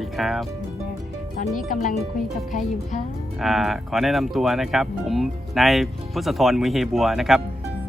ดีครับ ตอนนี้กำลังคุยกับใครอยู่คะอาขอแนะนำตัวนะครับ ผมนายพุทธธรมุยเฮบัวนะครับ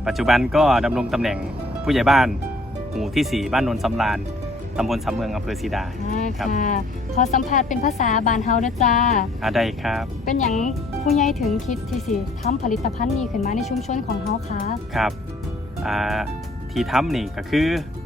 ปัจจุบันก็ดำรงตำแหน่งผู้ใหญ่บ้านหมู่ที่ 4 บ้านนนท์สำราญตำบลสำเมืองอำเภอศรีดา อ่าครับ ค่ะขอสัมภาษณ์เป็นภาษาบานเฮาเด้อจ้า อาได้ครับ เป็นอย่างผู้ใหญ่ถึงคิดที่สิทำผลิตภัณฑ์นี้ขึ้นมาในชุมชนของเฮาคะ ครับอ่าที่ทำนี่ก็คืออา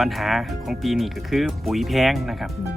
ปัญหาของปีนี้ก็คือปุ๋ยแพงนะครับอืม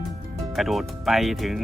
กระโดดไปถึง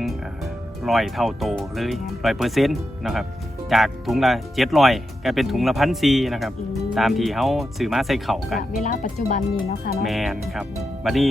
ร้อยเท่าโตเลยร้อยเปอร์เซ็นต์นะครับจากถุงละเจ็ดร้อยกลายเป็นถุงละพันซีนะครับอืตามที่เขาซื้อมาใส่เข่ากันณเวลาปัจจุบันนี้เนาะค่ะเนาะแมนครับบัดนี้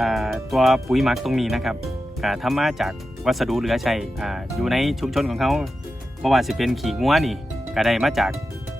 อ่าตัวปุ๋ยหมักตรงนี้นะครับก็ทำมาจากวัสดุเหลือใช้อ่าอยู่ในชุมชนของเขาเพราะว่าสิเป็นขี้งัวนี่ก็ได้มาจาก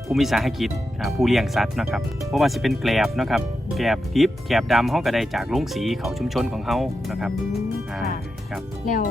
ภูมิวิสาหกิจอ่า ผู้เลี้ยงสัตว์นะครับเพราะว่าสิเป็นแกลบนะครับแกลบดิบแกลบดำเขาก็ได้จากโรงสีเขาชุมชนของเขานะครับอืมอ่าค่ะครับแล้ว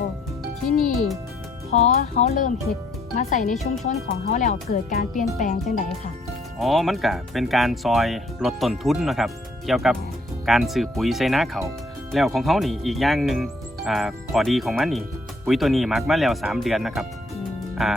ที่นี่พอเฮาเริ่มเฮ็ดมาใส่ในชุมชนของเฮาแล้วเกิดการเปลี่ยนแปลงจังไดค่ะอ๋อมันก็เป็นการซอยลดต้นทุนนะครับเกี่ยวกับการซื้อปุ๋ยใส่นาเขาแล้วของเขานี่อีกอย่างหนึ่งอ่าข้อดีของมันนี่ ปุ๋ยตัวนี้หมักมาแล้วสามเดือนนะครับอืมอ่า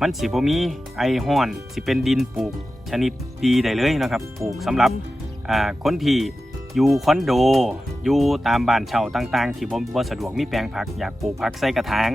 มันสิบ่มีไอฮ้อนสิเป็นดินปลูกชนิดดีได้เลยนะครับ ปลูกสำหรับอ่าคนที่อยู่คอนโด อยู่ตามบ้านเช่าต่างๆ ที่บ่บ่สะดวกมีแปลงผักอยากปลูกผักใส่กระถาง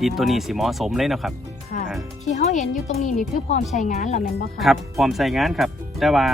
ดินตัวนี้สิเหมาะสมเลยนะครับค่ะอ่าที่เฮาเห็นอยู่ตรงนี้นี่คือพร้อมใช้งานแล้วแม่นบ่คะครับพร้อมใส่งานครับแต่ว่า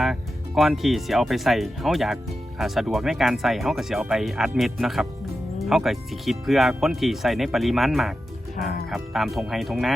ก่อนที่สิเอาไปใส่เฮาอยากอ่าสะดวกในการใส่เฮาก็สิเอาไปอัดเม็ดนะครับอืมเฮาก็สิคิดเพื่อคนที่ใส่ในปริมาณมากอ่าค่ะครับตามทงไฮทงนา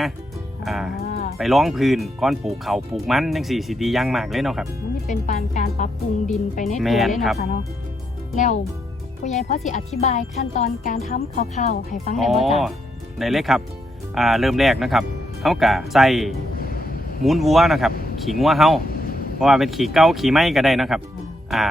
อ่าอ่าไปร้องพื้นก้อนปลูกเขาวปลูกมันจังสี่สิดีอย่างมากเลยเนาะครับ มันนี่เป็นปานการปรับปรุงดินไปในแม่ตัวนเลยครันะบคะเนาะแล้วผู้ใหญ่พอสิอธิบายขั้นตอนการทำคร่าวๆให้ฟังอ๋ได้อบ่จ๊ะได้เลยครับอ่าเริ่มแรกนะครับเฮากะใส่มูลวัวนะครับ ขี่งัวเฮาเพราะว่าเป็นขี่เก้าขี่ไม้ก็ได้นะครับอ่า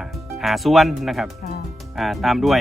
หาส่วนนะครับค่ะอ่าตามด้วย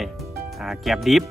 อ่าแกบดิบ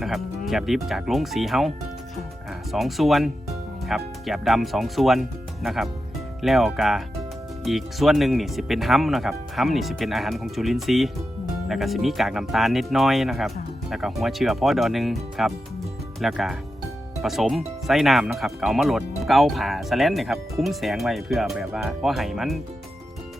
นะครับอืมแกบดิบจากโรงสีเฮาค่ะอ่าสองส่วน ครับแกบดำสองส่วนนะครับ แล้วก็อีกส่วนหนึ่งนี่สิเป็นห้ำนะครับห้ำนี่สิเป็นอาหารของจุลินทรีย์อืมแล้วก็สิมีกากน้ำตาลนิดหน้อยนะครับค่ะแล้วก็หัวเชื้อพอดอหนึงครับ แล้วก็ผสมใส่น้ำนะครับก็เอามาลดก็เอาผ่าสแลนเนี่ยครับคุ้มแสงไว้เพื่อแบบว่าเพราะไห้มัน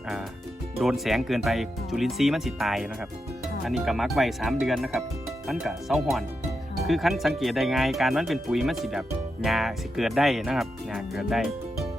อ่าโดนแสงเกินไปจุลินทรีย์มันสิตายนะครับค่ะอันนี้ก็มักไว้3เดือนนะครับ มันก็เศร้าห่อนะ คือคันสังเกตได้ง่ายการมันเป็นปุ๋ยมันสิแบบหญ้าสิเกิดได้นะครับหญ้าเกิดได้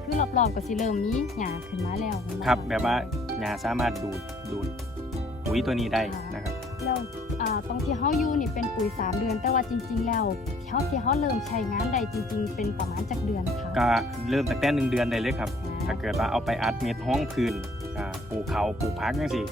คือรอบๆก็สิเริ่มมีหญ้าขึ้นมาแล้วเห็นครับ แบบว่าหญ้าสามารถดูดดูดปุ๋ยตัวนี้ได้นะครับ แล้วอ่าตรงที่เฮาอยู่นี่เป็นปุ๋ย 3 เดือน แต่ว่าจริง ๆ แล้วเฮาที่เฮาเริ่มใช้งานได้จริง ๆ เป็นประมาณจักเดือนค่ะก็เริ่มตั้งแต่หนึ่งเดือนได้เลยครับ ถ้าเกิดว่าเอาไปอัดเม็ดห้องพื้นอ่าปลูกเขาปลูกพักจังซี่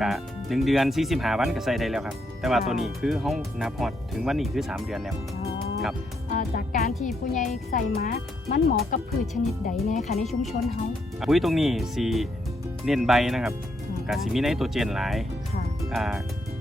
ก็หนึ่งเดือน45วันก็ใส่ได้แล้วครับ แต่ว่าตัวนี้คือเฮานับฮอดถึงวันนี้คือ 3 เดือนแล้วอ๋อครับอ่าจากการที่ผู้ใหญ่ใส่มามันเหมาะกับพืชชนิดใดแน่คะในชุมชนเฮาปุ๋ยตรงนี้สิเน้นใบนะครับก็สิมีไนโตรเจนหลาย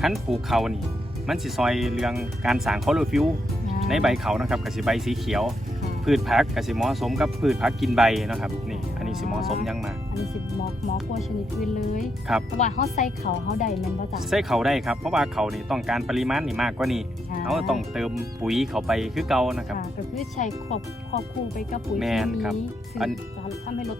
ค่ะอ่าคันปลูกเขานี่ มันสิซอยเรื่องการสร้างคลอโรฟิลล์อ่าในใบเขานะครับก็สิใบสีเขียวค่ะพืชผักก็สิเหมาะสมกับพืชผักกินใบนะครับนี่อันนี้สิเหมาะสมอยังมากอันนี้สิเหมาะเหมาะกว่าชนิดอื่นเลยครับเพราะว่าเฮาใส่เขาเฮาได้แม่นบ่จ๊ะใส่เขาได้ครับเพราะว่าเขานี่ต้องการปริมาณนี่มากกว่านี้เขาต้องเติมปุ๋ยเข้าไปคือเก่านะครับค่ะก็คือใช้ควบควบคู่ไปกับปุ๋ยแม่เคนมีครับซึ่งอันจะทำให้ลด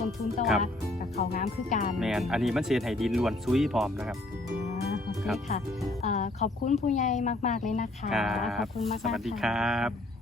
ต้นทุนแต่ครัว่าบกับเขางามคือการแมนอันนี้มันเสียให้ดินล้วนซุยพร้อมนะครับอ่าโอเคครับ ค่ะอ่าขอบคุณผู้ใหญ่มาก ๆ เลยนะคะ ครับขอบคุณมากๆสวัสดีะครับ